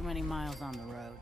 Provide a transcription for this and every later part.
too many miles on the road.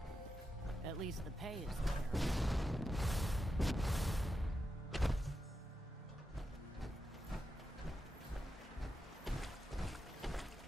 At least the pay is there.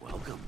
Welcome.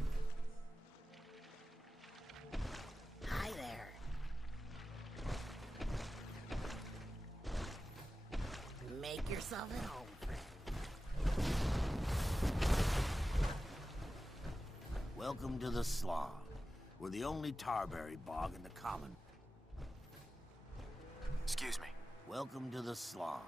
Hi there. Make yourself at home, friend. Welcome to the Slog. We're the only Tarberry bog in the Common. Excuse me. Welcome to the Slog.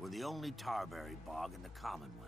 We're the only Tarberry bog in the Commonwealth.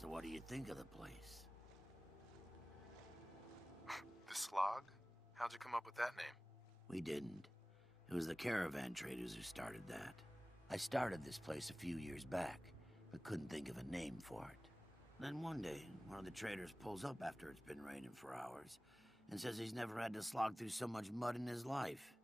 So what do you think of the place? The Slog? How'd you come up with that name? We didn't. It was the caravan traders who started that. I started this place a few years back, but couldn't think of a name for it. Then one day, one of the traders pulls up after it's been raining for hours and says he's never had to slog through so much mud in his life.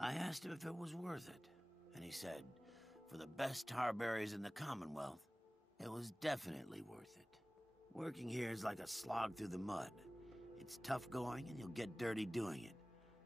I asked him if it was worth it, and he said, for the best tarberries in the Commonwealth, it was definitely worth it. Working here is like a slog through the mud. It's tough going and you'll get dirty doing it,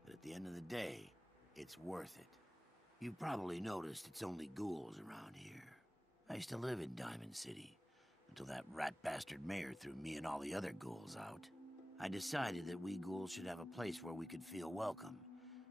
but at the end of the day, it's worth it. You've probably noticed it's only ghouls around here. I used to live in Diamond City until that rat bastard mayor threw me and all the other ghouls out. I decided that we ghouls should have a place where we could feel welcome,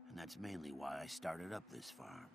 and that's mainly why I started up this farm.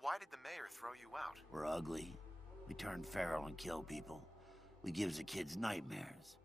Why did the mayor throw you out? We're ugly. We turn feral and kill people. We gives the kids nightmares.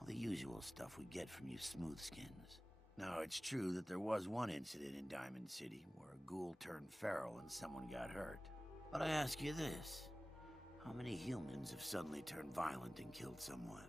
All the usual stuff we get from you smoothskins. Now, it's true that there was one incident in Diamond City where a ghoul turned feral and someone got hurt. But I ask you this. How many humans have suddenly turned violent and killed someone?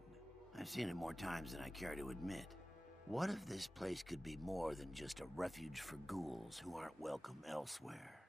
I've seen it more times than I care to admit. What if this place could be more than just a refuge for ghouls who aren't welcome elsewhere?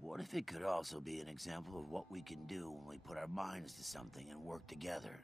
What if it could also be an example of what we can do when we put our minds to something and work together?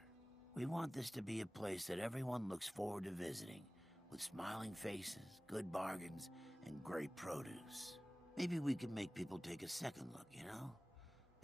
We want this to be a place that everyone looks forward to visiting, with smiling faces, good bargains, and great produce. Maybe we can make people take a second look, you know?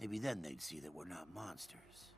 Maybe then they'd see that we're not monsters.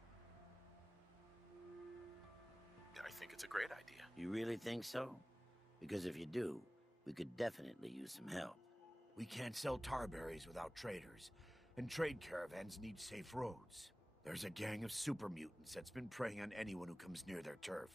I think it's a great idea. You really think so? Because if you do, we could definitely use some help. We can't sell tarberries without traders, and trade caravans need safe roads. There's a gang of super mutants that's been preying on anyone who comes near their turf,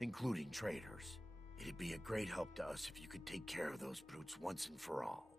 including traders. It'd be a great help to us if you could take care of those brutes once and for all.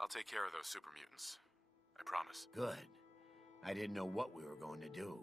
I'll take care of those super mutants. I promise. Good. I didn't know what we were going to do.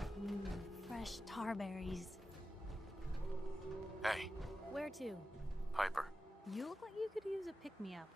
Ooh, fresh tarberries. Hey, Where to? Piper. You look like you could use a pick-me-up.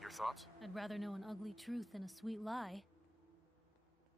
Your thoughts? I'd rather know an ugly truth than a sweet lie.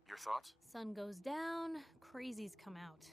Your thoughts? Sun goes down, crazies come out.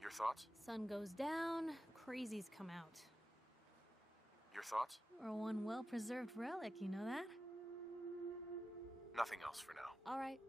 Your thoughts? Sun goes down, crazies come out. Your thoughts? Or one well-preserved relic, you know that? Nothing else for now. All right.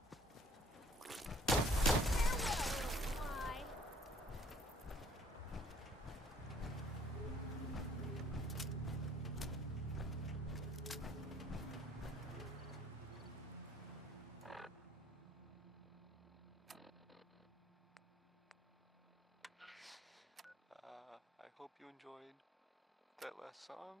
That last song.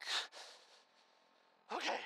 Okay.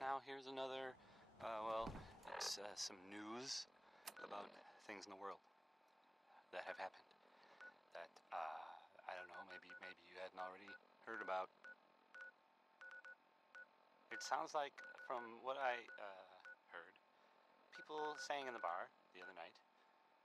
Now here's another, uh, well, it's uh, some news about things in the world that have happened that uh, I don't know, maybe maybe you hadn't already heard about. It sounds like, from what I uh, heard, people saying in the bar the other night,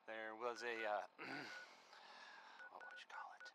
there was a uh, what would you call it?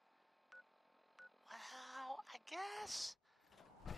Well, I guess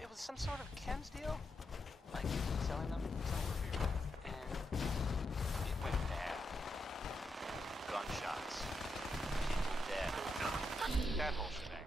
it was some sort of chems deal, like selling them some beer, and it went bad. Gunshots, people dead, that whole shebang.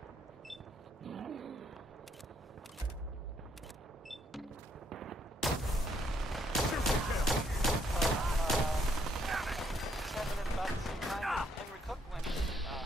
happened at about the same time that Henry Cooke went, uh,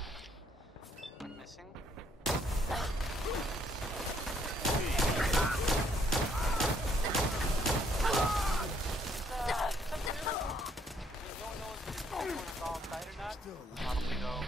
went missing. Uh, something really- I mean, no one knows if his girlfriend is all tight or not. Probably though.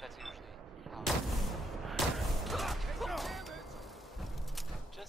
That's usually how it is.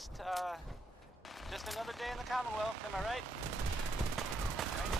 Just, uh, just another day in the Commonwealth, am I right? Right?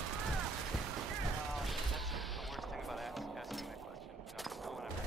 Uh, that's the worst thing about asking that question. No, no one ever.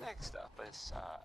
Next up is, uh,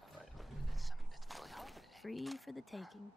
it's, um, it's Billie Holiday. Free for the taking.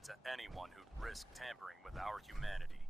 Lesson to anyone who'd risk tampering with our humanity.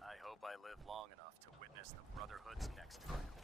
I hope I live long enough to witness the Brotherhood's next trial.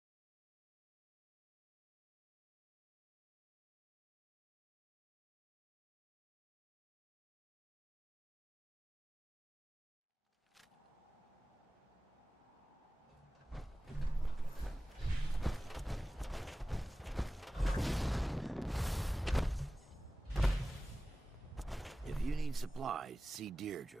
Need supplies, see Deirdre.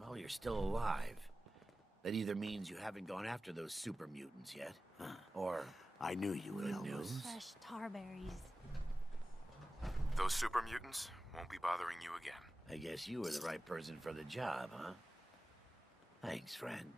Well, you're still alive. That either means you haven't gone after those super mutants yet, or I knew you would, Good news. Fresh tarberries. Those super mutants won't be bothering you again. I guess you were the right person for the job, huh? Thanks, friend.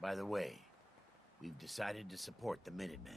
By the way, we've decided to support the Minutemen.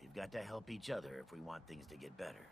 We've got to help each other if we want things to get better.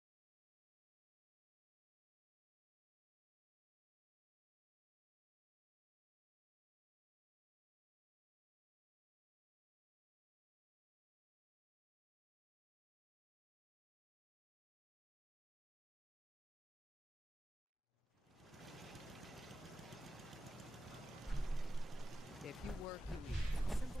If you work, you eat. Simple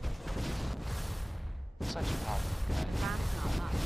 as Such a positive guy. That's not much.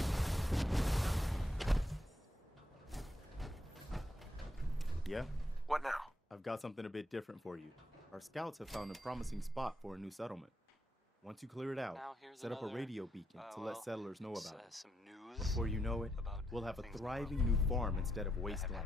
Yeah, What now? I've got something a bit different for you. Our scouts have found a promising spot for a new settlement. Once you clear it out, set up a radio beacon uh, to well, let settlers know about uh, it. Some news. Before you know it, we'll have a things in the thriving new farm instead of wasteland.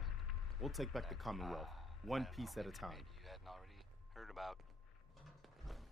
We'll take back the Commonwealth, uh, one piece at a time. You hadn't already heard about.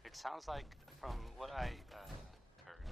It sounds like, from what I uh, heard,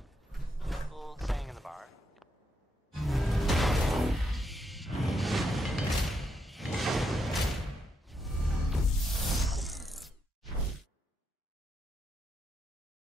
people saying in the bar